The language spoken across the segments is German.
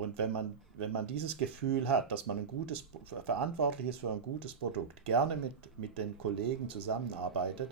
Und wenn man, wenn man dieses Gefühl hat, dass man ein gutes, verantwortlich ist für ein gutes Produkt, gerne mit, mit den Kollegen zusammenarbeitet,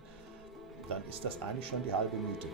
dann ist das eigentlich schon die halbe Miete.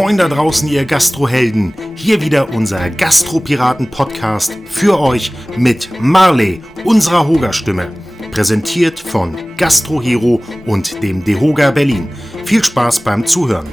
Moin da draußen, ihr Gastrohelden. Hier wieder unser Gastropiraten-Podcast für euch mit Marley, unserer Hoga-Stimme. Präsentiert von Gastrohero und dem Dehoga Berlin. Viel Spaß beim Zuhören.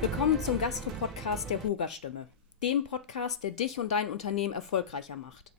Willkommen zum Gastro-Podcast der Hoga-Stimme. Dem Podcast, der dich und dein Unternehmen erfolgreicher macht.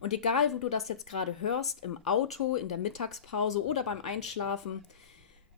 Und egal, wo du das jetzt gerade hörst, im Auto, in der Mittagspause oder beim Einschlafen,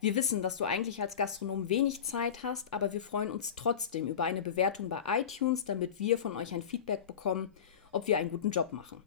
wir wissen, dass du eigentlich als Gastronom wenig Zeit hast, aber wir freuen uns trotzdem über eine Bewertung bei iTunes, damit wir von euch ein Feedback bekommen, ob wir einen guten Job machen.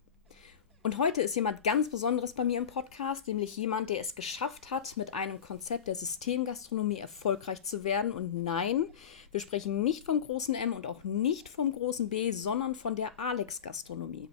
Und heute ist jemand ganz Besonderes bei mir im Podcast, nämlich jemand, der es geschafft hat, mit einem Konzept der Systemgastronomie erfolgreich zu werden. Und nein, wir sprechen nicht vom großen M und auch nicht vom großen B, sondern von der Alex-Gastronomie.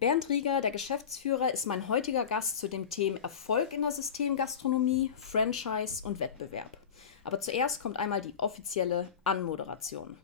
Bernd Rieger, der Geschäftsführer, ist mein heutiger Gast zu dem Thema Erfolg in der Systemgastronomie, Franchise und Wettbewerb. Aber zuerst kommt einmal die offizielle Anmoderation.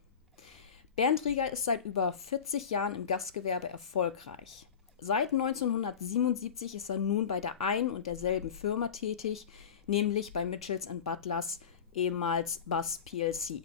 Bernd Rieger ist seit über 40 Jahren im Gastgewerbe erfolgreich. Seit 1977 ist er nun bei der ein und derselben Firma tätig, nämlich bei Mitchells Butlers, ehemals Bus PLC.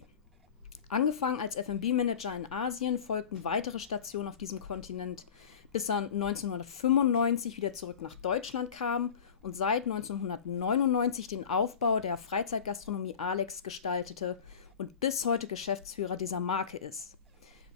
Angefangen als FB-Manager in Asien folgten weitere Stationen auf diesem Kontinent, bis er 1995 wieder zurück nach Deutschland kam und seit 1999 den Aufbau der Freizeitgastronomie Alex gestaltete und bis heute Geschäftsführer dieser Marke ist.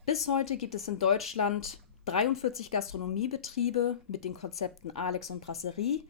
Bis heute gibt es in Deutschland 43 Gastronomiebetriebe mit den Konzepten Alex und Brasserie.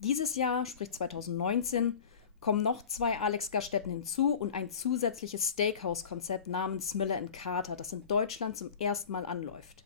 Dieses Jahr, sprich 2019, kommen noch zwei Alex-Gaststätten hinzu und ein zusätzliches Steakhouse-Konzept namens Miller Carter, das in Deutschland zum ersten Mal anläuft.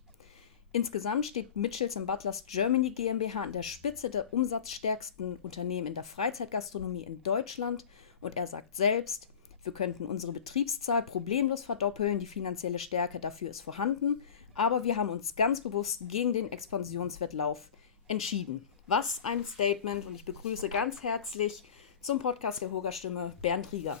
Insgesamt steht Mitchells Butlers Germany GmbH an der Spitze der umsatzstärksten Unternehmen in der Freizeitgastronomie in Deutschland und er sagt selbst, wir könnten unsere Betriebszahl problemlos verdoppeln, die finanzielle Stärke dafür ist vorhanden, aber wir haben uns ganz bewusst gegen den Expansionswettlauf entschieden. Was ein Statement und ich begrüße ganz herzlich zum Podcast der Hoger Stimme Bernd Rieger.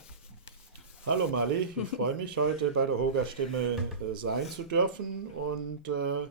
Hallo Mali, ich freue mich heute bei der Hoger Stimme äh, sein zu dürfen und äh,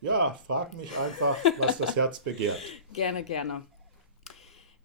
ja, frag mich einfach, was das Herz begehrt. gerne, gerne.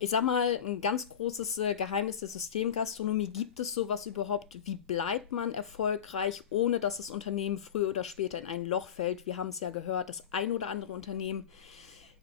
Ich sag mal, ein ganz großes äh, Geheimnis der Systemgastronomie. Gibt es sowas überhaupt? Wie bleibt man erfolgreich, ohne dass das Unternehmen früher oder später in ein Loch fällt? Wir haben es ja gehört, das ein oder andere Unternehmen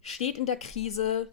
steht in der Krise.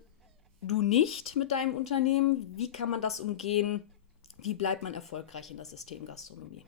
Du nicht mit deinem Unternehmen. Wie kann man das umgehen? Wie bleibt man erfolgreich in der Systemgastronomie?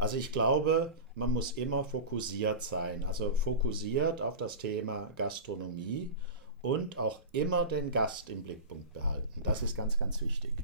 Also ich glaube, man muss immer fokussiert sein, also fokussiert auf das Thema Gastronomie und auch immer den Gast im Blickpunkt behalten. Das ist ganz, ganz wichtig.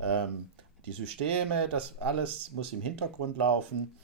Ähm, die Systeme, das alles muss im Hintergrund laufen,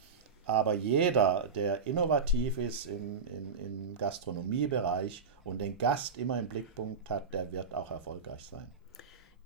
aber jeder, der innovativ ist im, im, im Gastronomiebereich und den Gast immer im Blickpunkt hat, der wird auch erfolgreich sein.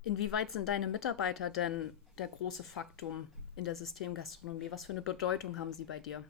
Inwieweit sind deine Mitarbeiter denn der große Faktum in der Systemgastronomie? Was für eine Bedeutung haben sie bei dir?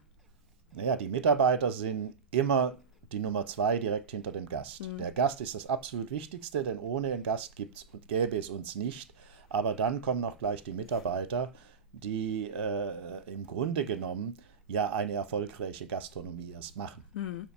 Naja, die Mitarbeiter sind immer die Nummer zwei direkt hinter dem Gast. Mhm. Der Gast ist das absolut Wichtigste, denn ohne einen Gast gibt's, gäbe es uns nicht. Aber dann kommen auch gleich die Mitarbeiter, die äh, im Grunde genommen ja eine erfolgreiche Gastronomie erst machen. Mhm.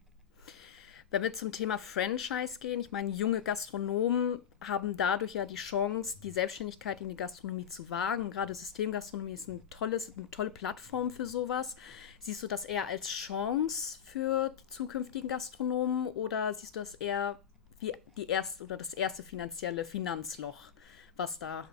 Wenn wir zum Thema Franchise gehen, ich meine, junge Gastronomen haben dadurch ja die Chance, die Selbstständigkeit in die Gastronomie zu wagen. Gerade Systemgastronomie ist ein tolles, eine tolle Plattform für sowas. Siehst du das eher als Chance für die zukünftigen Gastronomen oder siehst du das eher wie die erste oder das erste finanzielle Finanzloch, was da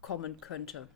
kommen könnte?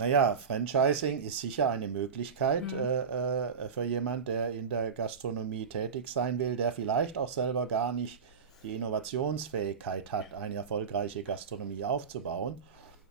Naja, Franchising ist sicher eine Möglichkeit mhm. äh, äh, für jemanden, der in der Gastronomie tätig sein will, der vielleicht auch selber gar nicht die Innovationsfähigkeit hat, eine erfolgreiche Gastronomie aufzubauen.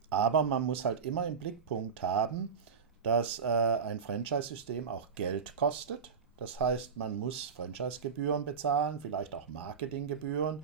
Aber man muss halt immer im Blickpunkt haben, dass äh, ein Franchise-System auch Geld kostet. Das heißt, man muss Franchise-Gebühren bezahlen, vielleicht auch Marketinggebühren.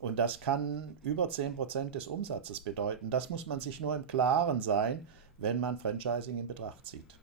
Und das kann über 10% des Umsatzes bedeuten. Das muss man sich nur im Klaren sein, wenn man Franchising in Betracht zieht.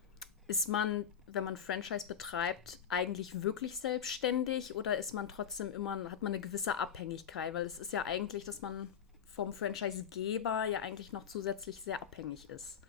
Ist man, wenn man Franchise betreibt, eigentlich wirklich selbstständig oder ist man trotzdem immer, hat man eine gewisse Abhängigkeit? Weil es ist ja eigentlich, dass man vom Franchisegeber ja eigentlich noch zusätzlich sehr abhängig ist.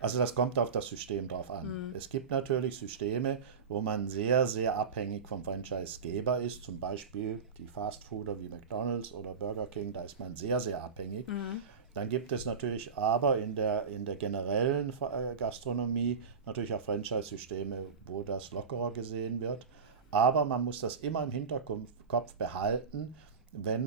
Also das kommt auf das System drauf an. Mhm. Es gibt natürlich Systeme, wo man sehr, sehr abhängig vom Franchisegeber ist. Zum Beispiel die Fastfooder wie McDonald's oder Burger King, da ist man sehr, sehr abhängig. Mhm. Dann gibt es natürlich aber in der, in der generellen äh, Gastronomie natürlich auch Franchise-Systeme, wo das lockerer gesehen wird. Aber man muss das immer im Hinterkopf behalten, wenn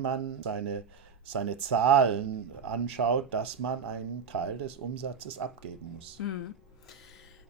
man seine seine Zahlen anschaut, dass man einen Teil des Umsatzes abgeben muss. Hm.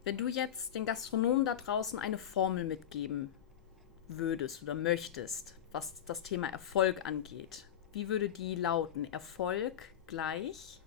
Wenn du jetzt den Gastronomen da draußen eine Formel mitgeben würdest oder möchtest, was das Thema Erfolg angeht, wie würde die lauten? Erfolg gleich?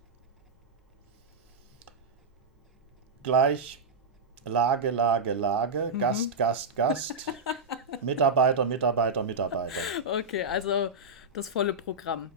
Gleich Lage, Lage, Lage, mhm. Gast, Gast, Gast, Mitarbeiter, Mitarbeiter, Mitarbeiter. Okay, also das volle Programm.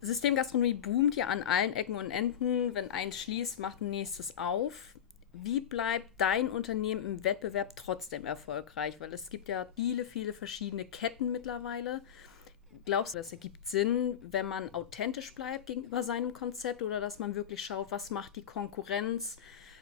Systemgastronomie boomt ja an allen Ecken und Enden. Wenn eins schließt, macht ein nächstes auf. Wie bleibt dein Unternehmen im Wettbewerb trotzdem erfolgreich? Weil es gibt ja viele, viele verschiedene Ketten mittlerweile. Glaubst du, das ergibt Sinn, wenn man authentisch bleibt gegenüber seinem Konzept oder dass man wirklich schaut, was macht die Konkurrenz,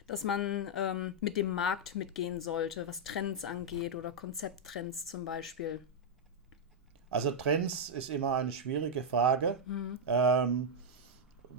dass man ähm, mit dem Markt mitgehen sollte, was Trends angeht oder Konzepttrends zum Beispiel? Also Trends ist immer eine schwierige Frage, mhm. ähm,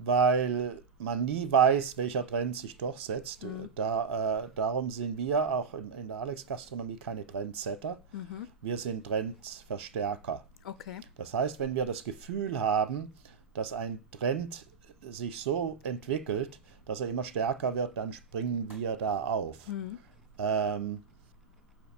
weil man nie weiß, welcher Trend sich durchsetzt. Mhm. Da, äh, darum sind wir auch in, in der Alex-Gastronomie keine Trendsetter. Mhm. Wir sind Trendverstärker. Okay. Das heißt, wenn wir das Gefühl haben, dass ein Trend sich so entwickelt, dass er immer stärker wird, dann springen wir da auf. Mhm. Ähm,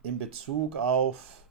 in Bezug auf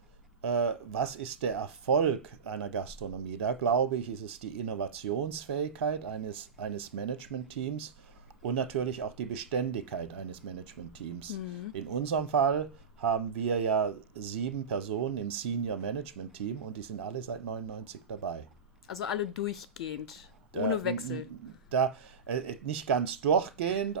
äh, was ist der Erfolg einer Gastronomie? Da glaube ich, ist es die Innovationsfähigkeit eines, eines Management-Teams und natürlich auch die Beständigkeit eines Management-Teams. Mhm. In unserem Fall haben wir ja sieben Personen im Senior Management Team und die sind alle seit 99 dabei. Also alle durchgehend, da, ohne Wechsel. Da, äh, äh, nicht ganz durchgehend. Äh,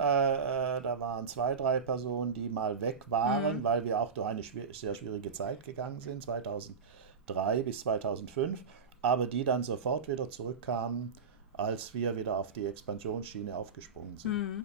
äh, da waren zwei, drei Personen, die mal weg waren, mhm. weil wir auch durch eine schwier sehr schwierige Zeit gegangen sind, 2003 bis 2005, aber die dann sofort wieder zurückkamen, als wir wieder auf die Expansionsschiene aufgesprungen sind. Mhm.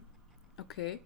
Okay.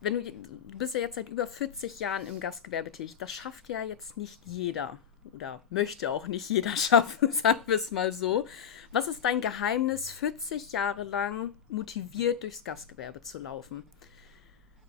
Wenn du, du bist ja jetzt seit über 40 Jahren im Gastgewerbe tätig, das schafft ja jetzt nicht jeder oder möchte auch nicht jeder schaffen, sagen wir es mal so. Was ist dein Geheimnis, 40 Jahre lang motiviert durchs Gastgewerbe zu laufen?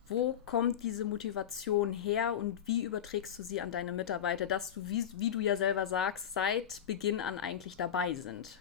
Wo kommt diese Motivation her und wie überträgst du sie an deine Mitarbeiter, dass du, wie, wie du ja selber sagst, seit Beginn an eigentlich dabei sind?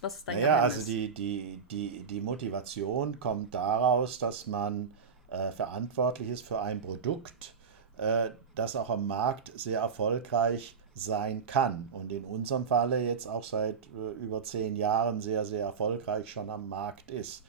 Was ist dein naja, Geheimnis? also die, die, die, die Motivation kommt daraus, dass man äh, verantwortlich ist für ein Produkt, äh, das auch am Markt sehr erfolgreich sein kann und in unserem Falle jetzt auch seit äh, über zehn Jahren sehr, sehr erfolgreich schon am Markt ist.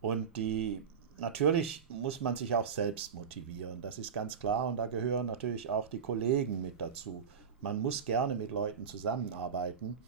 Und die natürlich muss man sich auch selbst motivieren, das ist ganz klar und da gehören natürlich auch die Kollegen mit dazu. Man muss gerne mit Leuten zusammenarbeiten.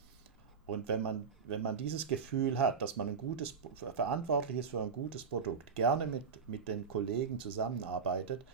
Und wenn man, wenn man dieses Gefühl hat, dass man ein gutes, verantwortlich ist für ein gutes Produkt, gerne mit, mit den Kollegen zusammenarbeitet,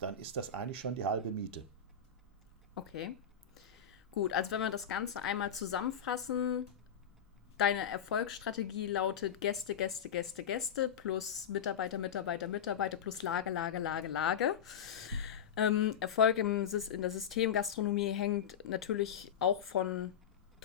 dann ist das eigentlich schon die halbe Miete. Okay. Gut, also wenn wir das Ganze einmal zusammenfassen, deine Erfolgsstrategie lautet Gäste, Gäste, Gäste, Gäste plus Mitarbeiter, Mitarbeiter, Mitarbeiter plus Lage, Lage, Lage, Lage. Ähm, Erfolg im, in der Systemgastronomie hängt natürlich auch von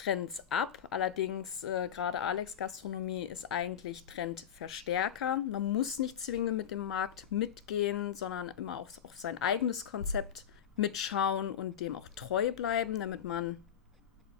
Trends ab. Allerdings äh, gerade Alex Gastronomie ist eigentlich Trendverstärker. Man muss nicht zwingend mit dem Markt mitgehen, sondern immer auf, auf sein eigenes Konzept mitschauen und dem auch treu bleiben, damit man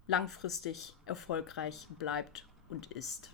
langfristig erfolgreich bleibt und ist.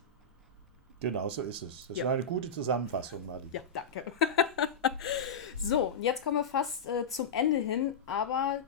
Genau so ist es. Das ja. war eine gute Zusammenfassung, Mali. Ja, danke. so, jetzt kommen wir fast äh, zum Ende hin, aber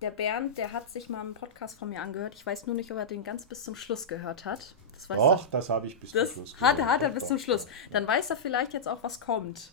der Bernd, der hat sich mal einen Podcast von mir angehört. Ich weiß nur nicht, ob er den ganz bis zum Schluss gehört hat. Das Doch, du. das habe ich bis zum Schluss gehört. Hat, hat er bis zum Schluss. Dann weiß er vielleicht jetzt auch, was kommt.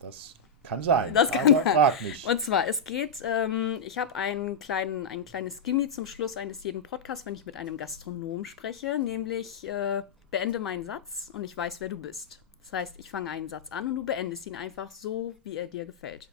Das Kann sein. Das kann aber frag mich. Und zwar, es geht, ähm, ich habe einen kleinen, ein kleines Gimmi zum Schluss eines jeden Podcasts, wenn ich mit einem Gastronom spreche, nämlich äh, beende meinen Satz und ich weiß, wer du bist. Das heißt, ich fange einen Satz an und du beendest ihn einfach so, wie er dir gefällt.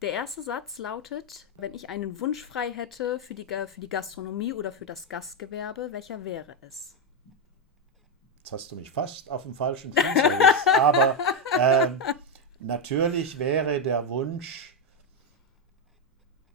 Der erste Satz lautet, wenn ich einen Wunsch frei hätte für die, für die Gastronomie oder für das Gastgewerbe, welcher wäre es? Jetzt hast du mich fast auf dem falschen Fuß erwischt, aber ähm, natürlich wäre der Wunsch,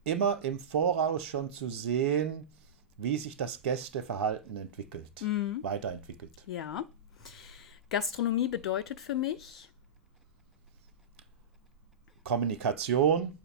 immer im Voraus schon zu sehen, wie sich das Gästeverhalten entwickelt, weiterentwickelt. Ja. Gastronomie bedeutet für mich, Kommunikation,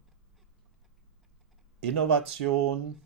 Innovation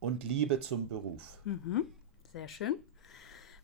und Liebe zum Beruf. sehr schön,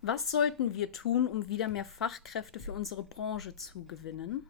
was sollten wir tun, um wieder mehr Fachkräfte für unsere Branche zu gewinnen?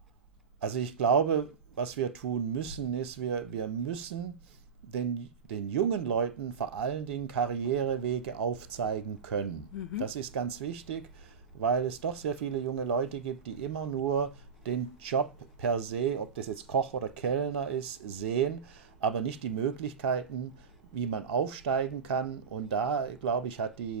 Also ich glaube, was wir tun müssen, ist, wir, wir müssen den, den jungen Leuten vor allen Dingen Karrierewege aufzeigen können. Das ist ganz wichtig, weil es doch sehr viele junge Leute gibt, die immer nur den Job per se, ob das jetzt Koch oder Kellner ist, sehen, aber nicht die Möglichkeiten, wie man aufsteigen kann. Und da, glaube ich, hat die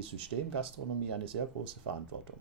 Systemgastronomie eine sehr große Verantwortung.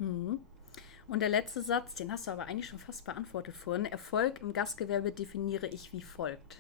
Und der letzte Satz, den hast du aber eigentlich schon fast beantwortet vorhin. Erfolg im Gastgewerbe definiere ich wie folgt.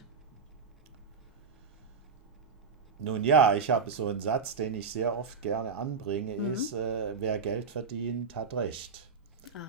Nun ja, ich habe so einen Satz, den ich sehr oft gerne anbringe, ist, äh, wer Geld verdient, hat Recht.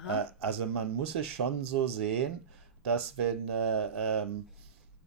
Äh, also man muss es schon so sehen, dass wenn, äh, ähm,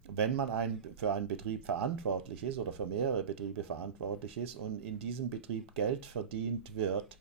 wenn man ein, für einen Betrieb verantwortlich ist oder für mehrere Betriebe verantwortlich ist und in diesem Betrieb Geld verdient wird,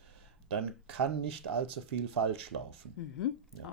dann kann nicht allzu viel falsch laufen.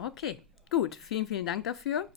Okay, gut. Vielen, vielen Dank dafür.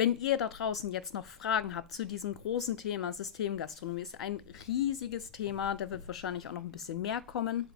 Wenn ihr da draußen jetzt noch Fragen habt zu diesem großen Thema Systemgastronomie, ist ein riesiges Thema, da wird wahrscheinlich auch noch ein bisschen mehr kommen.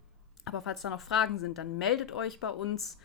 Aber falls da noch Fragen sind, dann meldet euch bei uns.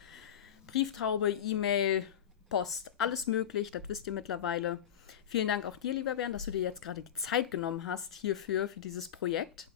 Brieftaube, E-Mail, Post, alles möglich, das wisst ihr mittlerweile. Vielen Dank auch dir, lieber Bernd, dass du dir jetzt gerade die Zeit genommen hast hierfür, für dieses Projekt.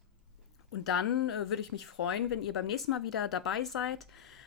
Und dann äh, würde ich mich freuen, wenn ihr beim nächsten Mal wieder dabei seid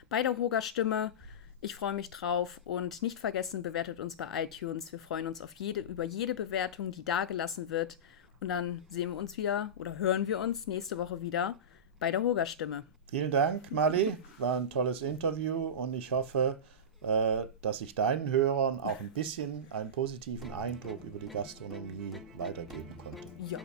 bei der Hoga Stimme. Ich freue mich drauf und nicht vergessen, bewertet uns bei iTunes. Wir freuen uns auf jede, über jede Bewertung, die da gelassen wird. Und dann sehen wir uns wieder oder hören wir uns nächste Woche wieder bei der Hoga Stimme. Vielen Dank, Mali. War ein tolles Interview und ich hoffe, äh, dass ich deinen Hörern auch ein bisschen einen positiven Eindruck über die Gastronomie weitergeben konnte. Ja,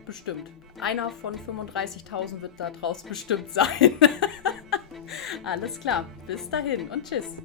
bestimmt. Einer von 35.000 wird da draus bestimmt sein. Alles klar, bis dahin und tschüss.